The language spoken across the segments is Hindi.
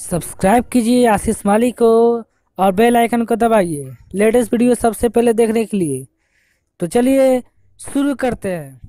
सब्सक्राइब कीजिए आशीष माली को और बेल आइकन को दबाइए, लेटेस्ट वीडियो सबसे पहले देखने के लिए। तो चलिए शुरू करते हैं।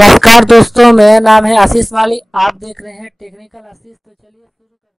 नमस्कार दोस्तों, मेरा नाम है आशीष माली, आप देख रहे हैं टेक्निकल आशीष। तो चलिए शुरू करते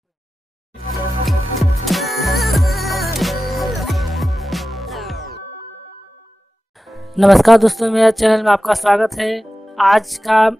हैं। नमस्कार दोस्तों, मेरा चैनल में आपका स्वागत है। आज का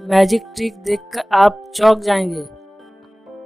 मैजिक ट्रिक देखकर आप चौंक जाएँगे।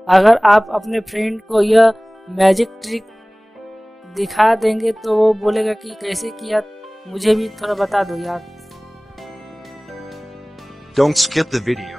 अगर आप अपने फ्रेंड को यह मैजिक ट्रिक दिखा देंगे तो वो बोलेगा कि कैसे किया मुझे भी थोड़ा बता दो यार Don't skip the video.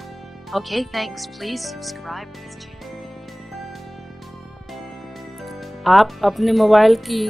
Okay, thanks. Please subscribe to this channel. आप अपने मोबाइल की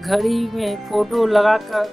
घड़ी में फ़ोटो लगाकर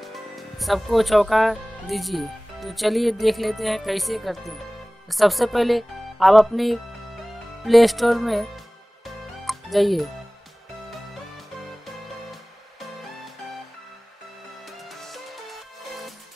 सबको चौंका दीजिए तो चलिए देख लेते हैं कैसे करते हैं सबसे पहले आप अपने प्ले स्टोर में जाइए।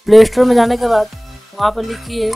प्ले स्टोर में जाने के बाद वहाँ पर लिखिए,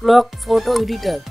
क्लॉक फ़ोटो एडिटर।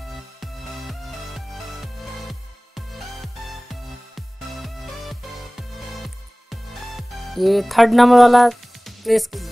ये थर्ड नंबर वाला प्रेस कीजिए।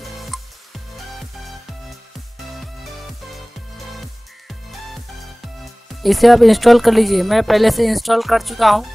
इसे आप इंस्टॉल कर लीजिए। मैं पहले से इंस्टॉल कर चुका हूँ।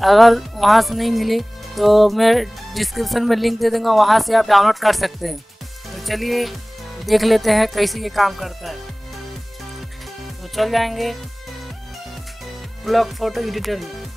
अगर वहाँ से नहीं मिली तो मैं डिस्क्रिप्शन में लिंक दे दूँगा, वहाँ से आप डाउनलोड कर सकते हैं। तो चलिए, देख लेते हैं कैसे ये काम करता है। तो चल जाएँगे ब्लॉक फ़ोटो एडिटर में।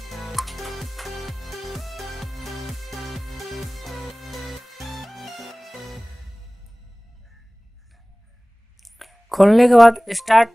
खोलने के बाद स्टार्ट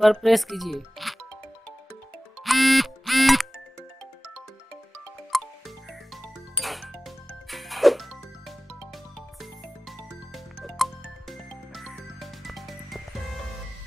पर प्रेस कीजिए।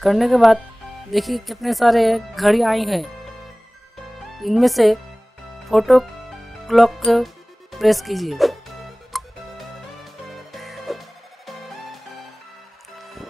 करने के बाद देखिए कितने सारे घड़ी आई हैं। इनमें से फ़ोटो क्लॉक प्रेस कीजिए।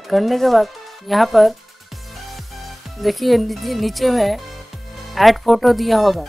करने के बाद यहाँ पर देखिए, नीचे में ऐड फ़ोटो दिया होगा।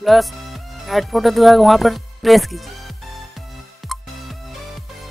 प्लस ऐड फ़ोटो दिया होगा, वहाँ पर प्रेस कीजिए।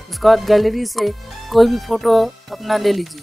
उसके बाद गैलरी से कोई भी फ़ोटो अपना ले लीजिए।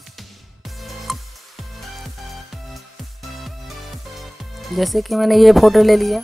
जैसे कि मैंने ये फ़ोटो ले लिया।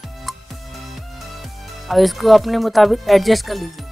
अब इसको अपने मुताबिक एडजस्ट कर लीजिए।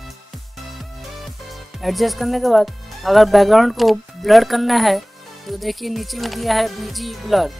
एडजस्ट करने के बाद अगर बैकग्राउंड को ब्लर करना है तो देखिए नीचे में दिया है बीजी ब्लर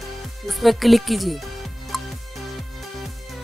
उस पर क्लिक कीजिए।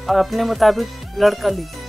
और अपने मुताबिक ब्लर कर लीजिए।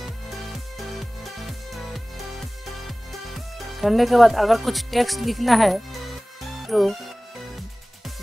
करने के बाद अगर कुछ टेक्स्ट लिखना है तो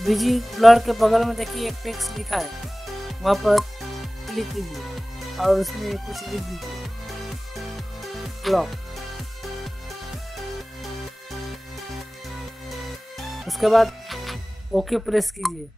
बीजी ब्लर के बगल में देखिए एक टेक्स्ट लिखा है। वहाँ पर क्लिक कीजिए और उसमें कुछ लिख दीजिए। ब्लॉक उसके बाद ओके, प्रेस कीजिए।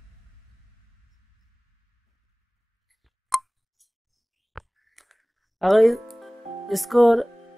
अगर इसको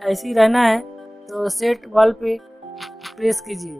ऐसे ही रहना है तो सेट वॉल पे प्रेस कीजिए।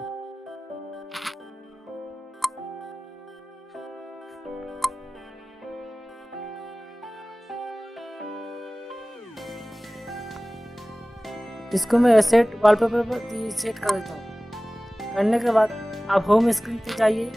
इसको मैं सेट वॉलपेपर पर सेट कर देता हूँ। करने के बाद आप होम स्क्रीन पे जाइए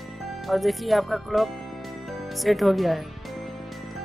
और देखिए आपका क्लॉक सेट हो गया है।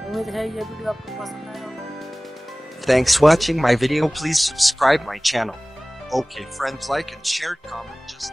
उम्मीद है ये वीडियो आपको पसंद आया होगा। Thanks watching my video please subscribe my channel okay friends like and share comment just